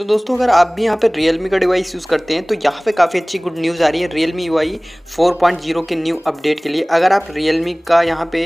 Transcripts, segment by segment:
सो so, दोस्तों अगर आप भी यहाँ पे रियलमी का डिवाइस यूज़ करते हैं तो यहाँ पे काफ़ी अच्छी गुड न्यूज़ आ रही है रियलमी यू आई फोर के न्यू अपडेट के लिए। अगर आप रियलमी का यहाँ पे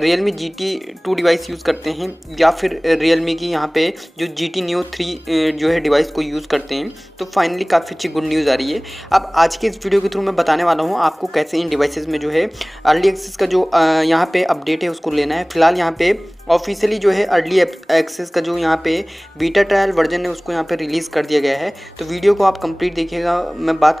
Realme G T two device use करते हैं या फिर रियलमी की यहाँ पे जो जी टी न्यू थ्री जो है डिवाइस को यूज़ करते हैं तो फाइनली काफ़ी अच्छी गुड न्यूज़ आ रही है। अब आज के इस वीडियो के थ्रू मैं बताने वाला हूँ आपको कैसे इन डिवाइसेज में जो है अर्ली एक्सेस का जो यहाँ पर अपडेट है उसको लेना है। फ़िलहाल यहाँ पे ऑफिशियली जो है अर्ली एक्सेस का जो यहाँ पे बीटा ट्रायल वर्जन है, उसको यहाँ पे रिलीज़ कर दिया गया है। तो वीडियो को आप कंप्लीट देखिएगा। मैं बात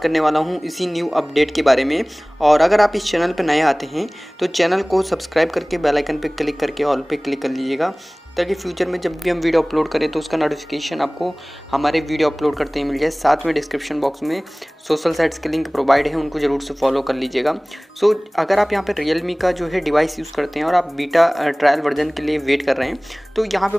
करने वाला हूँ इसी न्यू अपडेट के बारे में। और अगर आप इस चैनल पर नए आते हैं तो चैनल को सब्सक्राइब करके बेलाइकन पर क्लिक करके ऑल पे क्लिक कर लीजिएगा। ताकि फ्यूचर में जब भी हम वीडियो अपलोड करें तो उसका नोटिफिकेशन आपको हमारे वीडियो अपलोड करते ही मिल जाए। साथ में डिस्क्रिप्शन बॉक्स में सोशल साइट्स के लिंक प्रोवाइड है, उनको ज़रूर से फॉलो कर लीजिएगा। सो अगर आप यहाँ पर रियलमी का जो है डिवाइस यूज़ करते हैं और आप बीटा ट्रायल वर्जन के लिए वेट कर रहे हैं तो यहाँ पर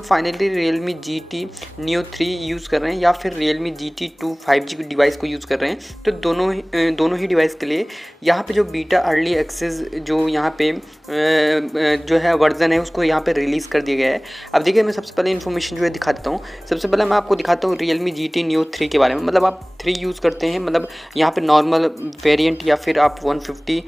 finally Realme G T Neo three use कर रहे हैं या फिर Realme G T two five G device को यूज़ कर रहे हैं तो दोनों ही दोनों ही डिवाइस के लिए यहाँ पे जो बीटा अर्ली एक्सेस जो यहाँ पे जो है वर्जन है, उसको यहाँ पे रिलीज़ कर दिया गया है। अब देखिए, मैं सबसे पहले इन्फॉर्मेशन जो है दिखा देता हूँ। सबसे पहले मैं आपको दिखाता हूँ Realme G T Neo three के बारे में। मतलब आप थ्री यूज़ करते हैं मतलब यहाँ पर नॉर्मल वेरियंट या फिर आप 150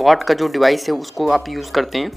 वाट का जो डिवाइस है, उसको आप यूज़ करते हैं।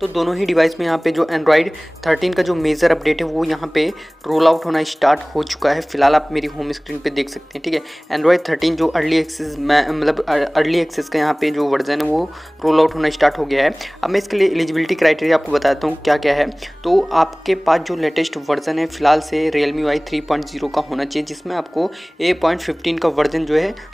तो दोनों ही डिवाइस में यहाँ पे जो एंड्रॉयड 13 का जो मेजर अपडेट है, वो यहाँ पे रोल आउट होना स्टार्ट हो चुका है। फ़िलहाल आप मेरी होम स्क्रीन पे देख सकते हैं, ठीक है? एंड्रॉयड 13 जो अर्ली एक्सेस मतलब अर्ली एक्सेस का यहाँ पे जो वर्जन है, वो रोल आउट होना स्टार्ट हो गया है। अब मैं इसके लिए एलिजिबिलिटी क्राइटेरिया आपको बताता हूँ, क्या क्या है। तो आपके पास जो लेटेस्ट वर्जन है, फ़िलहाल से रियलमी वाई थ्री का होना चाहिए, जिसमें आपको ए का वर्जन जो है,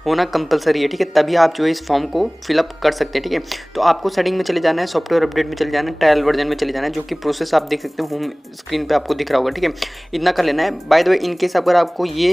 होना कंपलसरी है, ठीक है? तभी आप जो है इस फॉर्म को फिलअप कर सकते हैं, ठीक है? तो आपको सेटिंग में चले जाना है सॉफ्टवेयर अपडेट में चले जाना है ट्रायल वर्जन में चले जाना है, जो कि प्रोसेस आप देख सकते हो होम स्क्रीन पे आपको दिख रहा होगा, ठीक है? इतना कर लेना है। By the way in case अगर आपको ये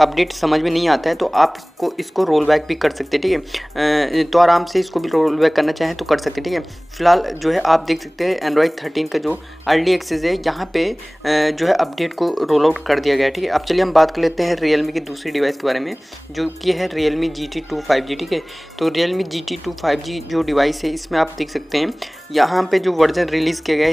अपडेट समझ में नहीं आता है तो आपको इसको रोल बैक भी कर सकते हैं, ठीक है? तो आराम से इसको भी रोल बैक करना चाहें तो कर सकते हैं, ठीक है? फ़िलहाल जो है, आप देख सकते हैं एंड्रॉयड थर्टीन का जो अर्ली एक्सेस है, यहाँ पे जो है अपडेट को रोल आउट कर दिया गया है, ठीक है? अब चलिए हम बात कर लेते हैं रियलमी की दूसरी डिवाइस के बारे में, जो कि है Realme G T two five G ठीक है? तो Realme G T two five G जो डिवाइस है, इसमें आप देख सकते हैं, यहाँ पे जो वर्जन रिलीज़ किया गया है,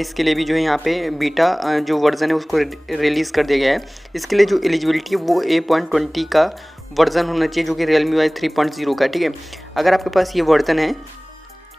इसके लिए भी जो है यहाँ पे बीटा जो वर्जन है, उसको रिलीज़ कर दिया गया है। इसके लिए जो एलिजिबिलिटी है, वो ए पॉइंट ट्वेंटी का वर्जन होना चाहिए, जो कि Realme Y three point zero का ठीक है? अगर आपके पास ये वर्जन है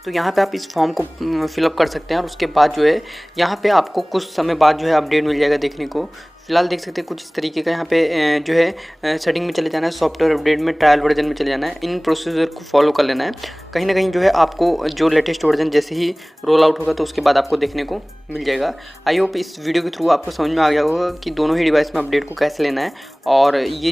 तो यहाँ पे आप इस फॉर्म को फिलअप कर सकते हैं और उसके बाद जो है, यहाँ पे आपको कुछ समय बाद जो है अपडेट मिल जाएगा देखने को। फ़िलहाल देख सकते हैं कुछ इस तरीके का यहाँ पे जो है सेटिंग में चले जाना है सॉफ्टवेयर अपडेट में ट्रायल वर्जन में चले जाना है। इन प्रोसीजर को फॉलो कर लेना है। कहीं ना कहीं जो है, आपको जो लेटेस्ट वर्जन जैसे ही रोल आउट होगा तो उसके बाद आपको देखने को मिल जाएगा। आई होप इस वीडियो के थ्रू आपको समझ में आ गया होगा कि दोनों ही डिवाइस में अपडेट को कैसे लेना है। और ये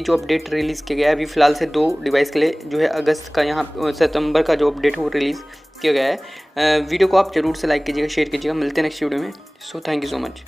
जो अपडेट रिलीज़ किया गया है, अभी फ़िलहाल से दो डिवाइस के लिए जो है, अगस्त का यहाँ सितंबर का जो अपडेट है वो रिलीज़ किया गया है। वीडियो को आप ज़रूर से लाइक कीजिएगा शेयर कीजिएगा। मिलते हैं नेक्स्ट वीडियो में। So thank you so much